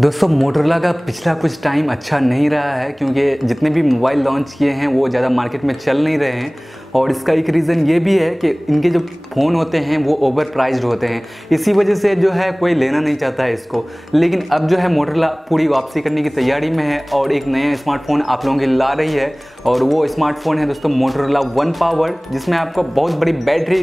दोस्तों मोटरोला का पिछला कुछ टाइम अच्छा नहीं रहा है, क्योंकि जितने भी मोबाइल लॉन्च किए हैं, वो ज़्यादा मार्केट में चल नहीं रहे हैं। और इसका एक रीज़न ये भी है कि इनके जो फ़ोन होते हैं, वो ओवर प्राइज्ड होते हैं। इसी वजह से जो है, कोई लेना नहीं चाहता है इसको। लेकिन अब जो है मोटरला पूरी वापसी करने की तैयारी में है और एक नया स्मार्टफ़ोन आप लोगों के ला रही है। और वो स्मार्टफ़ोन है दोस्तों मोटरोला वन पावर जिसमें आपको बहुत बड़ी बैटरी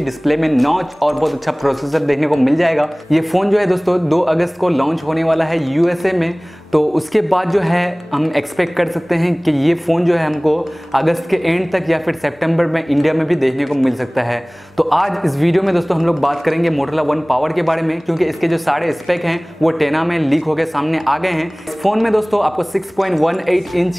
डिस्प्ले में नॉच और बहुत अच्छा प्रोसेसर देखने को मिल जाएगा। ये फ़ोन जो है दोस्तों, दो अगस्त को लॉन्च होने वाला है यूएसए में। तो उसके बाद जो है, हम एक्सपेक्ट कर सकते हैं कि ये फ़ोन जो है हमको अगस्त के एंड तक या फिर सेप्टेम्बर में इंडिया में भी देखने को मिल सकता है। तो आज इस वीडियो में दोस्तों हम लोग बात करेंगे मोटरला वन पावर के बारे में, क्योंकि इसके जो सारे स्पेक हैं, वो टेना में लीक होकर सामने आ गए हैं। फ़ोन में दोस्तों आपको 6.18 इंच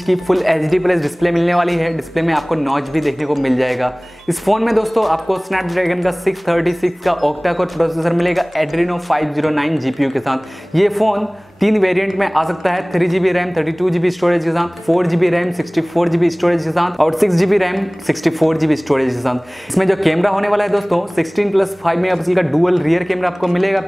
की फुल एचडी प्लस डिस्प्ले मिलने वाली है। डिस्प्ले में आपको नॉच भी देखने को मिल जाएगा। इस फ़ोन में दोस्तों आपको स्नैपड्रैगन का 636 का ऑक्टा कोर प्रोसेसर मिलेगा एड्रीनो 509 जीपीयू के साथ। ये फ़ोन तीन वेरिएंट में आ सकता है three GB RAM thirty two GB storage के साथ four GB RAM sixty four GB storage के साथ और six GB RAM sixty four GB storage के साथ। इसमें जो कैमरा होने वाला है दोस्तों सिक्सटीन प्लस फाइव मेगा का डुअल रियर कैमरा आपको मिलेगा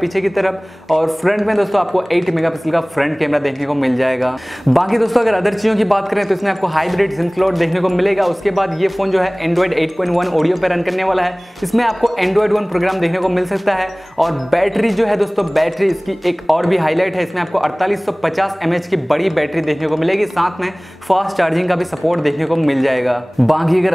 पीछे की तरफ़ और फ्रंट में दोस्तों आपको एट मेगा का फ्रंट कैमरा देखने को मिल जाएगा। बाकी दोस्तों, अगर अदर चीज़ों की बात करें तो इसमें आपको हाइब्रिड सिम स्लॉट देखने को मिलेगा। उसके बाद ये फ़ोन जो है एंड्रॉइड एट ऑडियो पर रन करने वाला है। इसमें आपको एंड्रॉइड वन प्रोग्राम देखने को मिल सकता है और बैटरी जो है दोस्तों बैटरी इसकी एक और भी हाईलाइट है। इसमें आपको अड़तालीस 50 एच की बड़ी बैटरी देखने को मिलेगी, साथ में फास्ट चार्जिंग का भी सपोर्ट देखने को मिल जाएगा। बाकी अगर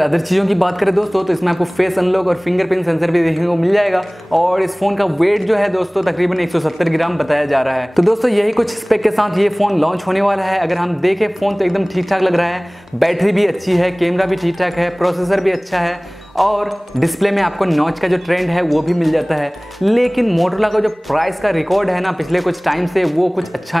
अदर चीज़ों की बात करें दोस्तों तो इसमें आपको फेस अनलॉक और फिंगरप्रिंट सेंसर भी देखने को मिल जाएगा और इस फ़ोन का वेट जो है दोस्तों, तकरीबन 170 ग्राम बताया जा रहा है। तो दोस्तों, यही कुछ स्पेक के साथ ये फ़ोन लॉन्च होने वाला है। अगर हम देखें फ़ोन तो एकदम ठीक ठाक लग रहा है, बैटरी भी अच्छी है कैमरा भी ठीक ठाक है प्रोसेसर भी अच्छा है और डिस्प्ले में आपको नॉच का जो ट्रेंड है, वो भी मिल जाता है। लेकिन मोटरोला का जो प्राइस का रिकॉर्ड है ना, पिछले कुछ टाइम से वो कुछ अच्छा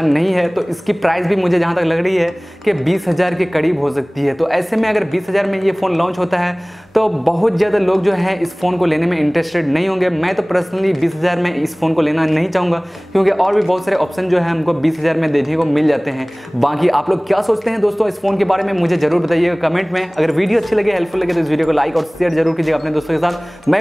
नहीं है। तो इसकी प्राइस भी मुझे जहाँ तक लग रही है कि बीस हज़ार के करीब हो सकती है। तो ऐसे में अगर बीस हज़ार में ये फ़ोन लॉन्च होता है तो बहुत ज़्यादा लोग जो है इस फ़ोन को लेने में इंटरेस्टेड नहीं होंगे। मैं तो पर्सनली बीस हज़ार में इस फ़ोन को लेना नहीं चाहूँगा, क्योंकि और भी बहुत सारे ऑप्शन जो है हमको बीस हज़ार में देखने को मिल जाते हैं। बाकी आप लोग क्या सोचते हैं दोस्तों इस फ़ोन के बारे में, मुझे ज़रूर बताइएगा कमेंट में। अगर वीडियो अच्छी लगे हेल्पफुल लगे तो इस वीडियो को लाइक और शेयर ज़रूर कीजिएगा अपने दोस्तों के साथ। मैं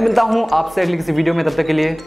मिलता हूँ आपसे अगली किसी वीडियो में, तब तक के लिए